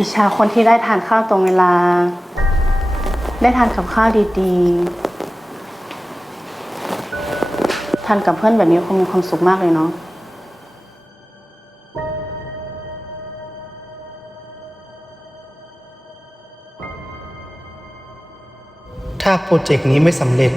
อิจฉาคนที่ได้ทานข้าวตรงเวลา ได้ทานกับข้าวดีๆ ทานกับเพื่อนแบบนี้คงมีความสุขมากเลยเนาะถ้าโปรเจกต์นี้ไม่สำเร็จ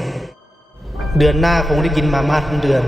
เดือนหน้าคงได้กินมาม่าทั้งเดือน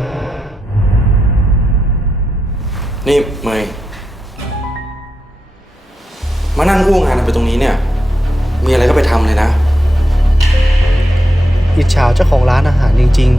นี่เมย มานั่งอู้งานอะไรไปตรงนี้เนี่ย มีอะไรก็ไปทำเลยนะ อิจฉาเจ้าของร้านอาหารจริง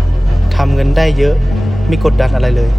ๆทำเงินได้เยอะ ไม่กดดันอะไรเลย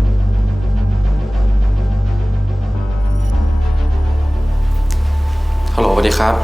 ฮัลโหลสวัสดีครับ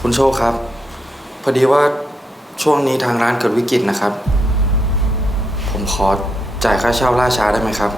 คุณโชคครับ พอดีว่าช่วงนี้ทางร้านเกิดวิกฤตนะครับ ผมขอจ่ายค่าเช่าล่าช้าได้ไหมครับ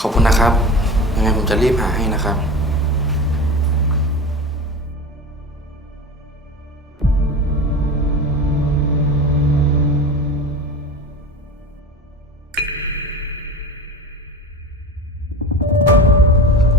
ขอบ คุณนะครับ ยังไงผมจะรีบหาให้นะครับ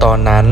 ตอนนั้น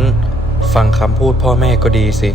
ฟังคำพูดพ่อแม่ก็ดีสิ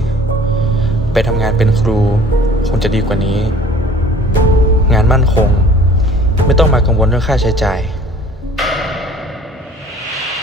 ไปทำงานเป็นครู คงจะดีกว่านี้ งานมั่นคง ไม่ต้องมากังวลเรื่องค่าใช้จ่าย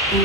เมื่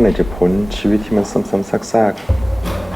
อไหร่จะพ้นชีวิตที่มันซ้ำๆซาก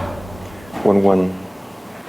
ๆ วันๆ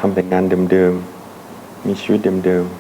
ทำแต่งานเดิมๆ มีชีวิตเดิมๆ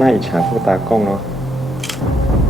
น่าอิจฉาพวกตากล้องเนาะ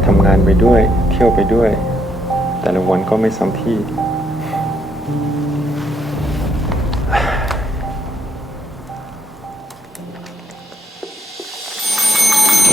ทำงานไปด้วย เที่ยวไปด้วย แต่ละวันก็ไม่ซ้ำที่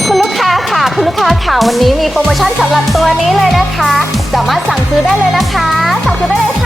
คุณลูกค้าค่ะ คุณลูกค้าค่ะวันนี้มีโปรโมชั่นสำหรับตัวนี้เลยนะคะ สามารถสั่งซื้อได้เลยนะคะ สั่งซื้อได้เลย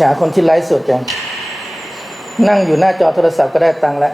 ฉาคนที่ไลฟ์สดจังนั่งอยู่หน้าจอโทรศัพท์ก็ได้ตังค์แล้ว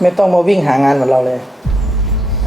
ไม่ต้องมาวิ่งหางานเหมือนเราเลย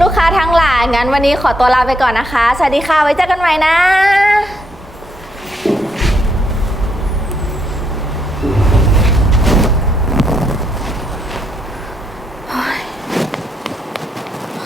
ลูกค้าทั้งหลายงั้นวันนี้ขอตัวลาไปก่อนนะคะ สวัสดีค่ะไว้เจอกันใหม่นะ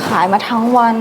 ขายมาทั้งวัน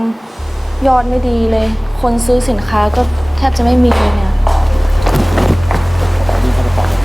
ยอดไม่ดีเลย คนซื้อสินค้าก็แทบจะไม่มีเลยเนี่ย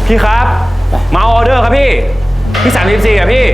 พี่ครับ มาออเดอร์ครับพี่พี่สามสิบสี่อะพี่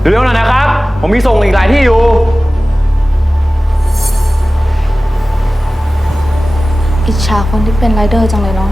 เร็วๆหน่อยนะครับ ผมมีส่งอีกหลายที่อยู่ อิจฉาคนที่เป็นไรเดอร์จังเลยเนาะ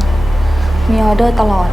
มีออเดอร์ตลอด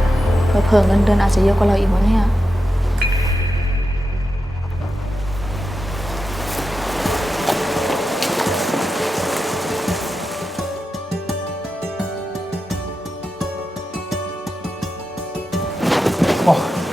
เผื่อๆเงินเดือนอาจจะเยอะกว่าเราอีกวะเนี่ย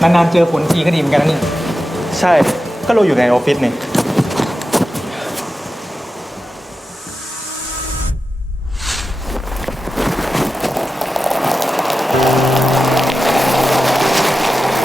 นานๆเจอฝนทีก็ดีเหมือนกันนะนี่ใช่ ก็เราอยู่ในออฟฟิศนี่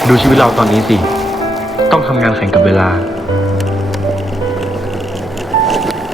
ดูชีวิตเราตอนนี้สิ ต้องทำงานแข่งกับเวลา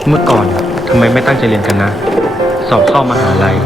เมื่อก่อนทำไมไม่ตั้งใจเรียนกันนะ สอบเข้ามาหาลัย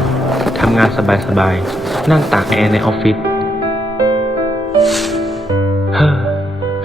ทำงานสบายๆ นั่งตากแอร์ในออฟฟิศ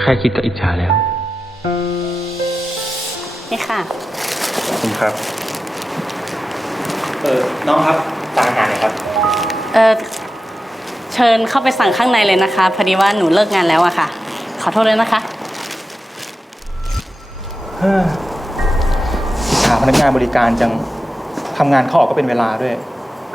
ค่คิดก็อิจฉาแล้ว นี่ค่ะ ขอบคุณครับ เออน้องครับสั่งอาหารหน่อยครับ เออเชิญเข้าไปสั่งข้างในเลยนะคะ พอดีว่าหนูเลิกงานแล้วอะค่ะ ขอโทษด้วยนะคะอิจฉาพนักงานบริการจังทำงานเข้าออกก็เป็นเวลาด้วย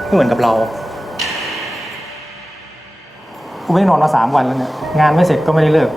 ไม่เหมือนกับเรากูไม่ได้นอนมาสามวันแล้วเนี่ย งานไม่เสร็จก็ไม่ได้เลิก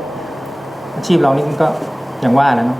อาชีพเรานี่มันก็อย่างว่าแล้วเนอะ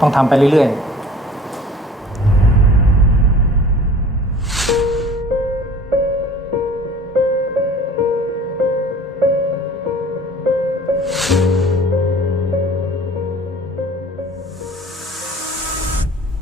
ต้องทำไปเรื่อยๆ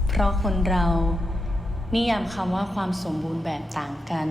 เพราะคนเรานิยามคำว่าความสมบูรณ์แบบต่างกัน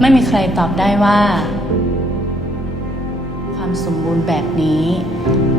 ไม่มีใครตอบได้ว่า ความสมบูรณ์แบบนี้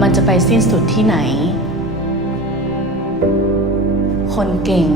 มันจะไปสิ้นสุดที่ไหน คนเก่ง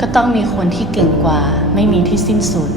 ก็ต้องมีคนที่เก่งกว่าไม่มีที่สิ้นสุด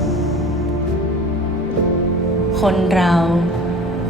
คนเรา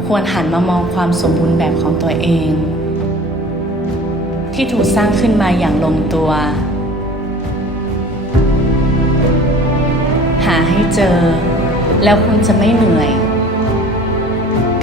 ควรหันมามองความสมบูรณ์แบบของตัวเอง ที่ถูกสร้างขึ้นมาอย่างลงตัว หาให้เจอ แล้วคุณจะไม่เหนื่อย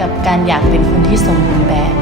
กับการอยากเป็นคนที่สมบูรณ์แบบ